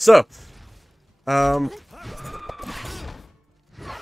So, um,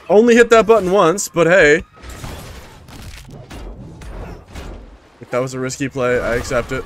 only hit that button once, but hey. If that was a risky play, I accept it.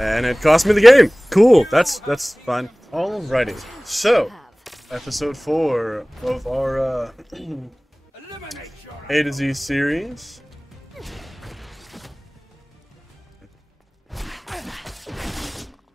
And it cost me the game. Cool. That's that's fine. Alrighty. So, episode four of our uh, A to Z series.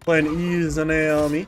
Playing Izanami.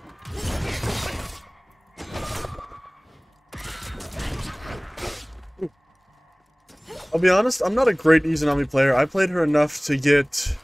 I'll be honest, I'm not a great Izanami player. I played her enough to get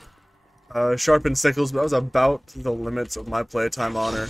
uh, sharpened sickles, but that was about the limits of my playtime on her.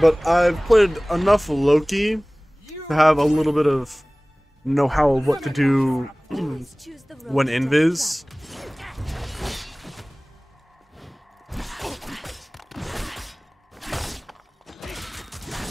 but I've played enough Loki to have a little bit of know-how of what to do when invis.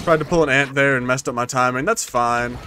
Tried to pull an ant there and messed up my timing. That's fine.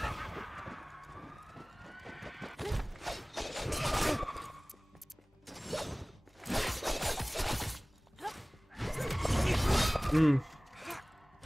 Hmm.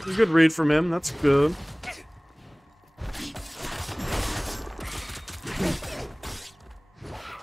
Hmm. Good read from him. That's good.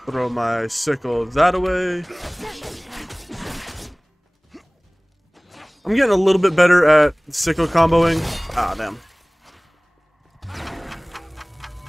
Throw my sickle that away. I'm getting a little bit better at sickle comboing. Ah, damn.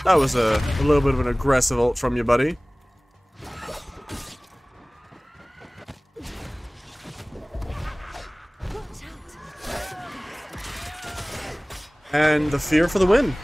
That was a, a little bit of an aggressive ult from you, buddy. And the fear for the win.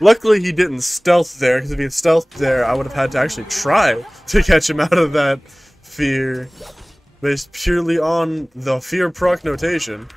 Luckily, he didn't stealth there, because if he had stealthed there, I would have had to actually try to catch him out of that fear. Based purely on the fear proc notation.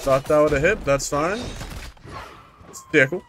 Thought that would have hit, that's fine. Stickle.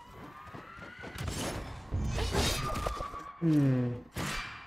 Hmm.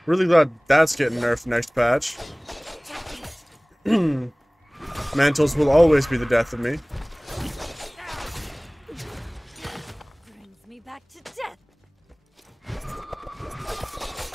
Really glad that's getting nerfed next patch. Mantles will always be the death of me.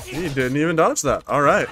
He didn't even dodge that. Alright.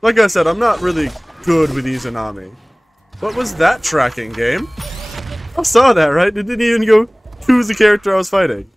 Like I said, I'm not really good with Izanami. What was that tracking game? I saw that, right? It didn't even go to the character I was fighting.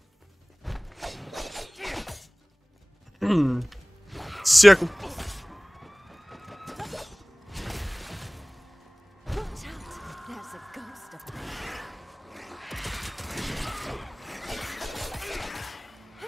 Circle.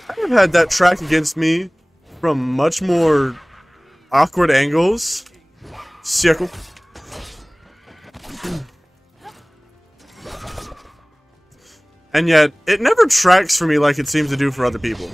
I've had that track against me from much more awkward angles. Circle. And yet, it never tracks for me like it seems to do for other people.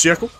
Circle.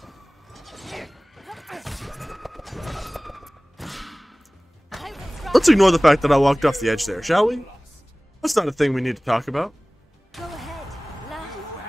Let's ignore the fact that I walked off the edge there, shall we? That's not a thing we need to talk about.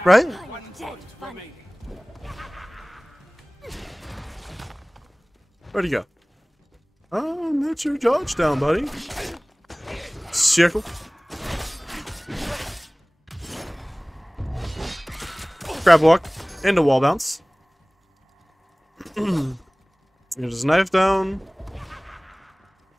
Right? Where'd he go? Oh, that's your dodge down, buddy. Circle. Grab walk. Into wall bounce. Here's his knife down.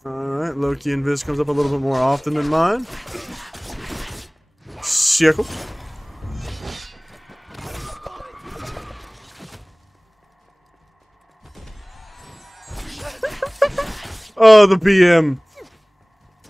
Alright, Loki Invis comes up a little bit more often than mine. Circle. oh, the BM.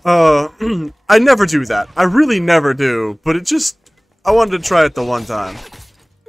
Uh, I never do that. I really never do, but it just... I wanted to try it the one time.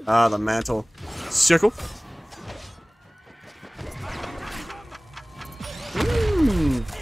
Ah, the mantle. Circle.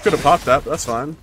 Could have popped that, but that's fine.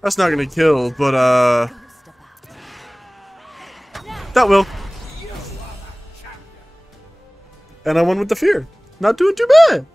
That's not gonna kill, but uh... That will. And I won with the fear. Not doing too bad.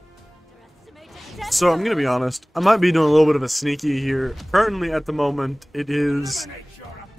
So I'm gonna be honest. I might be doing a little bit of a sneaky here. Currently, at the moment, it is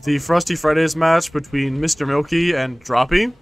the Frosty Fridays match between Mr. Milky and Droppy.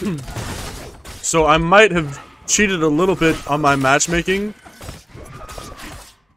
so I might have cheated a little bit on my matchmaking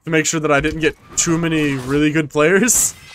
to make sure that I didn't get too many really good players.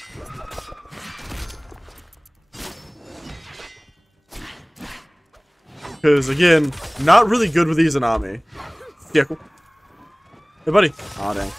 Because, again, not really good with Izanami. Yeah. Hey, buddy. Aw, oh, dang.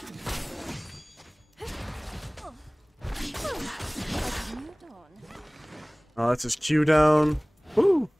Oh, that's his Q down. Woo!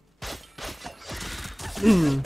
Hmm.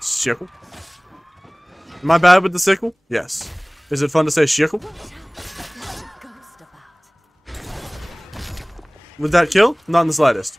Sickle. Am I bad with the sickle? Yes. Is it fun to say sickle? Would that kill? Not in the slightest.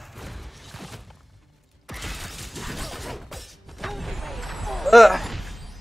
Uh,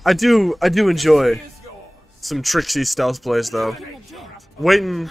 I do, I do enjoy some tricksy stealth plays though. Waiting,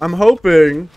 I'm hoping,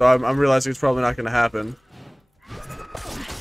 I'm, I'm realizing it's probably not going to happen.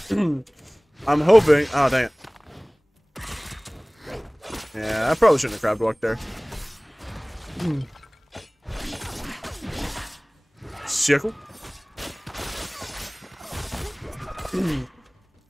I'm hoping, oh dang it. Yeah, I probably shouldn't have crab walked there. Sickle.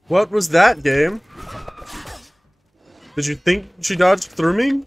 what was that game? Did you think she dodged through me?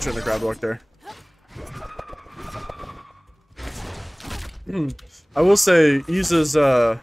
Shouldn't have crab walked there. Hmm. I will say, Iza's uh,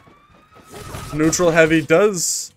neutral heavy does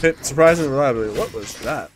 hit surprisingly reliably. What was that?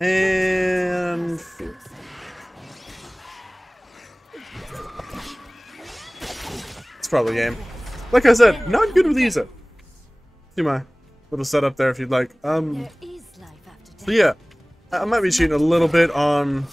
And... It's probably game. Like I said, not good with Iza. See my little setup there if you'd like. Um, so yeah, I might be cheating a little bit on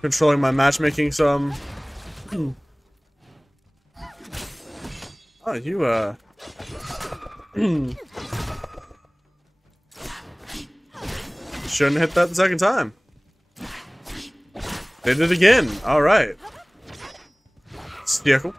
controlling my matchmaking some. Oh, you, uh... Shouldn't hit that the second time. Did it again. Alright. Stickle.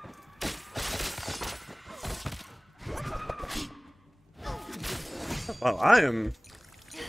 Wow, I am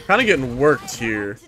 kind of getting worked here.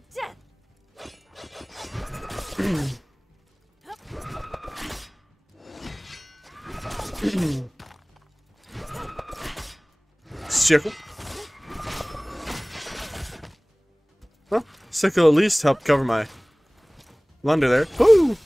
Sickle. Well, Sickle at least helped cover my blunder there. Woo!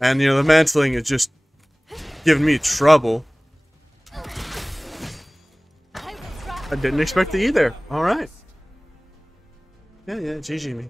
And, you know, the mantling is just giving me trouble. I didn't expect it either. Alright. Yeah, yeah, GG me.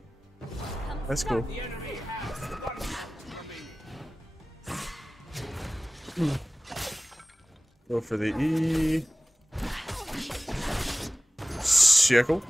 That's cool. Go for the E. Circle.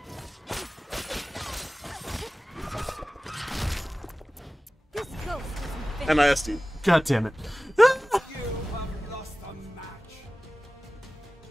And I ISD. God damn it.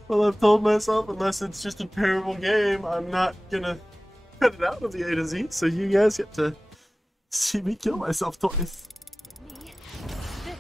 well, I've told myself, unless it's just a terrible game, I'm not gonna cut it out of the A to Z, so you guys get to see me kill myself twice.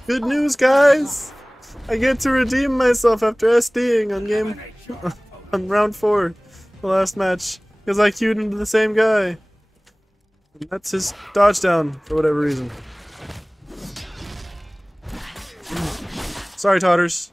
Good news, guys! I get to redeem myself after SDing on game... on round 4, the last match, because I queued into the same guy. And that's his dodge down, for whatever reason. Sorry, Totters.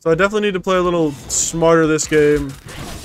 So I definitely need to play a little smarter this game.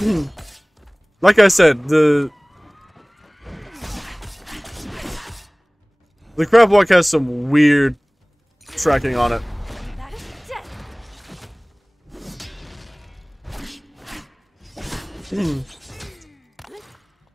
like I said, the... The crab walk has some weird tracking on it.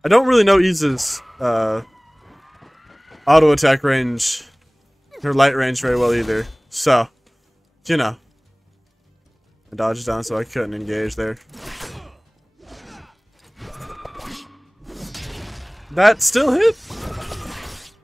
I don't really know Iza's uh, auto attack range, her light range very well either. So, you know. I dodged down so I couldn't engage there. That still hit.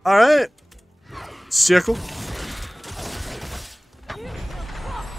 Alright. Circle.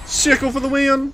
Circle for the win.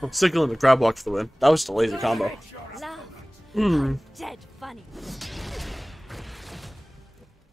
And the crab walk for the win. That was a lazy combo. Hmm.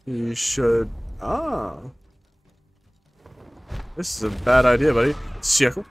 You should... Ah. This is a bad idea, buddy. Circle.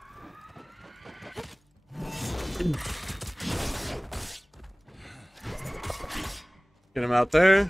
Get him out there.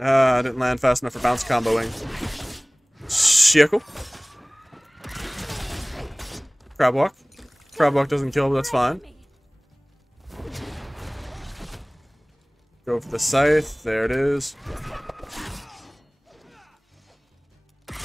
Ah, I didn't land fast enough for bounce comboing. Circle. Crab walk. Crab walk doesn't kill, but that's fine. Go for the scythe. There it is.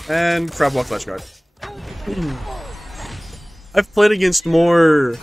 And crab walk ledge guard. I've played against more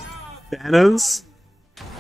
Thanos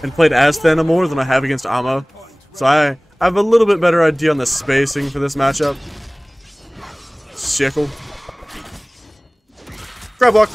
and played as Thana more than I have against Amma. So I have a little bit better idea on the spacing for this matchup. Sickle. Crab walk.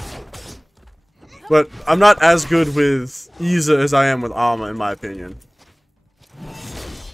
But I'm not as good with Iza as I am with Amma, in my opinion.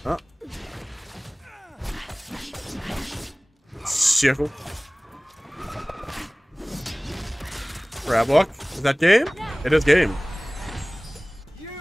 Huh? Sickle. Crab walk. Is that game? It is game.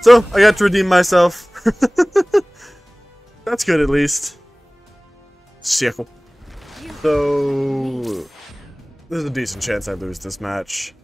So, I got to redeem myself. That's good at least. Sickle. So, there's a decent chance I lose this match.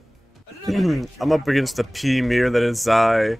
I'm up against the P mirror that is Zai.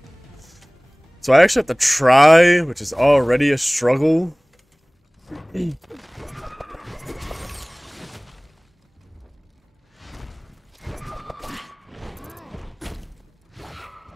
So I actually have to try, which is already a struggle.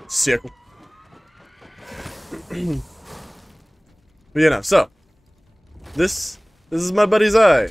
Circle. but you know, so this this is my buddy Zai.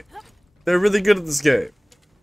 They're really good at this game.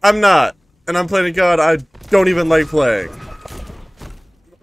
I'm not, and I'm playing a god I don't even like playing.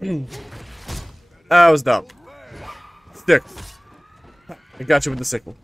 Ah, that was dumb. Stick. I got you with the sickle.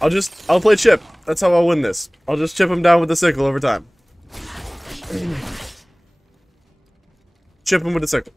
I'll just, I'll play chip. That's how I'll win this. I'll just chip him down with the sickle over time. chip him with the sickle.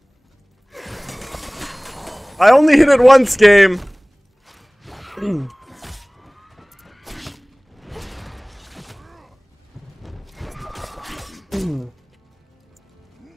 I only hit it once, game.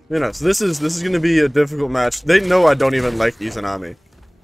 You know, so this is this is gonna be a difficult match. They know I don't even like Izanami.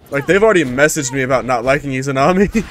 Like they've already messaged me about not liking Izanami.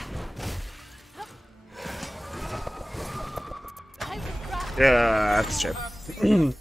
yeah, that's chip.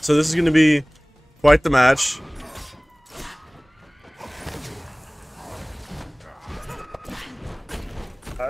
so this is gonna be quite the match.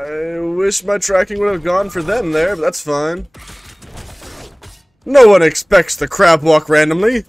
I wish my tracking would have gone for them there, but that's fine. No one expects the crab walk randomly.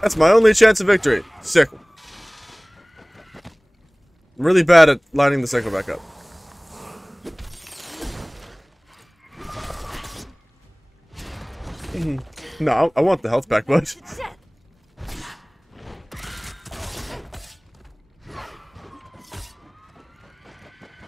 That's my only chance of victory. Sickle. I'm really bad at lining the sickle back up. no, I want the health back, bud.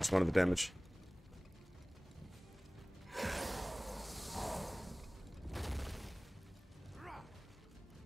Just of the damage.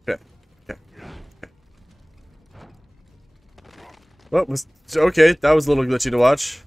Okay. Okay. okay. Well, was okay. That was a little glitchy to watch.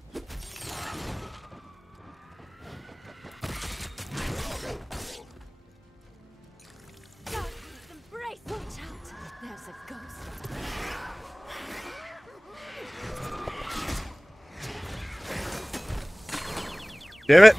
Damn it!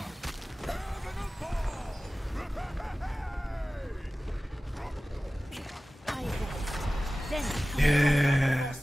Yeah.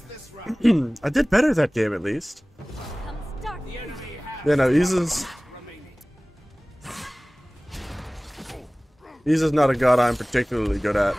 I did better that game at least. Yeah, no, Iza's... Iza's not a god I'm particularly good at.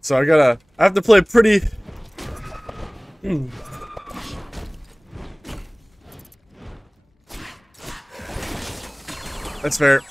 So I gotta... I have to play pretty... That's fair.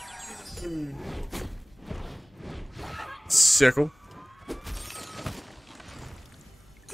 Sickle.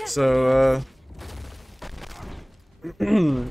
So, uh...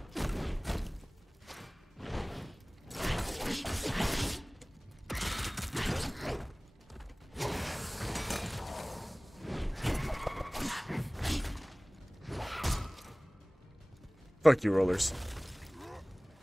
Fuck you, rollers.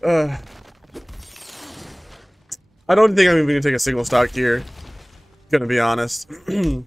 Uh... I don't think I'm even gonna take a single stock here. Gonna be honest.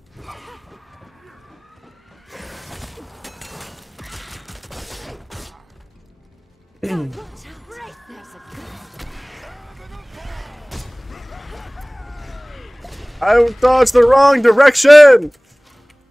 I dodged the wrong direction!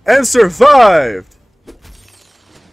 And survived!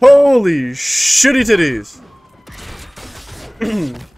Holy shitty titties!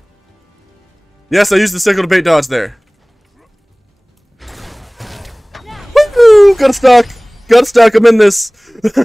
yes, I used the sickle to bait dodge there. Got stuck! Got stuck, I'm in this!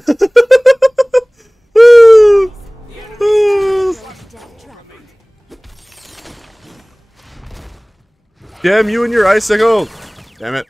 Damn you and your icicle! Damn it.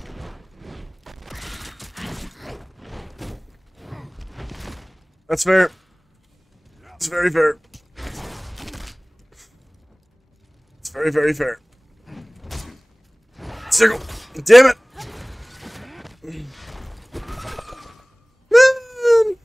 That's fair. It's very fair. It's very, very fair. Circle! Damn it! Man!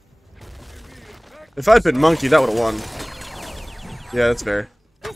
If I'd been monkey, that would have won. Yeah, that's fair. I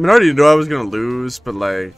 mean, I already knew I was gonna lose, but like,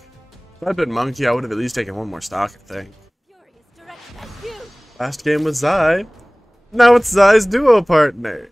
if I'd been Monkey, I would have at least taken one more stock, I think. Last game was Zai. Now it's Zai's duo partner.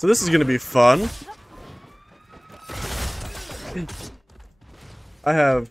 So this is gonna be fun. I have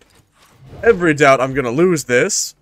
every doubt I'm gonna lose this.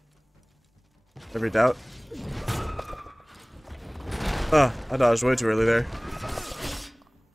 Every doubt. Ah, I dodged way too early there.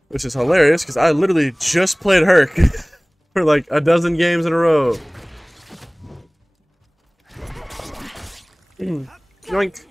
Which is hilarious, because I literally just played Herc for like a dozen games in a row. Yoink.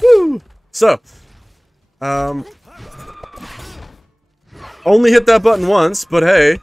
Woo! So, um, only hit that button once, but hey.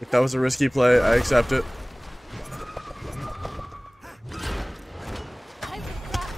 If that was a risky play, I accept it.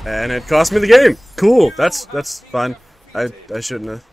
And it cost me the game. Cool. That's that's fine. I I shouldn't have.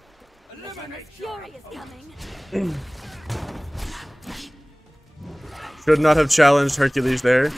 Should not have challenged Hercules there.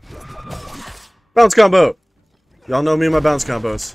bounce combo! Y'all know me and my bounce combos.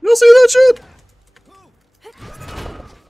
You'll see that shit?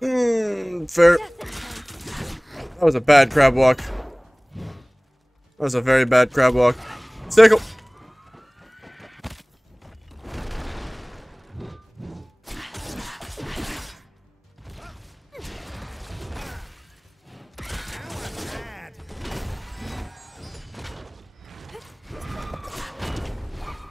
Hmm, fair. That was a bad crab walk. That was a very bad crab walk. Stickle!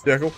Stickle.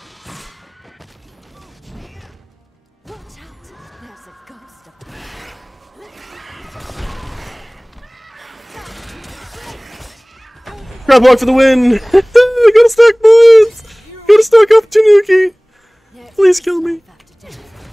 Crab walk for the win! Got a stuck, boys! Got a stuck up Tanuki! Please kill me.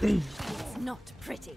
it's not pretty.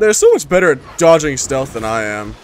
They're so much better at dodging stealth than I am.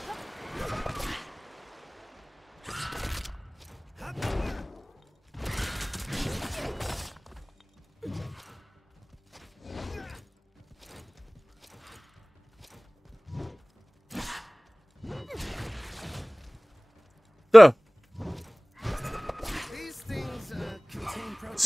So.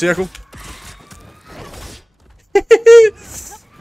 Circle.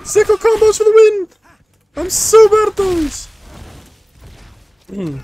Circle combos for the win! I'm so bad at those! Hmm.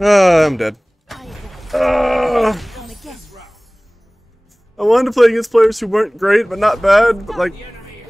Ah, I'm dead. Ah. I wanted to play against players who weren't great, but not bad, but like,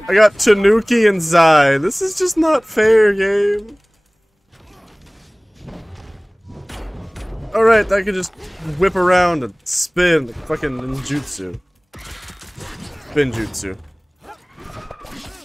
I got Tanuki and Zai. This is just not fair, game. Alright, I can just whip around and spin the fucking ninjutsu. Ninjutsu.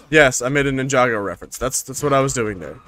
Yes, I made a Ninjago reference. That's that's what I was doing there.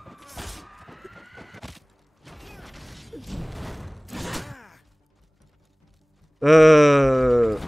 Uh,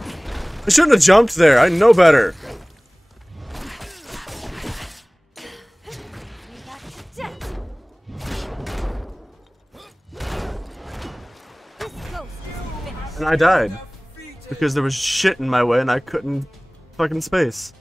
I shouldn't have jumped there. I know better. And I died. Because there was shit in my way and I couldn't fucking space.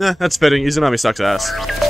Eh, that's fitting. Izanami sucks ass.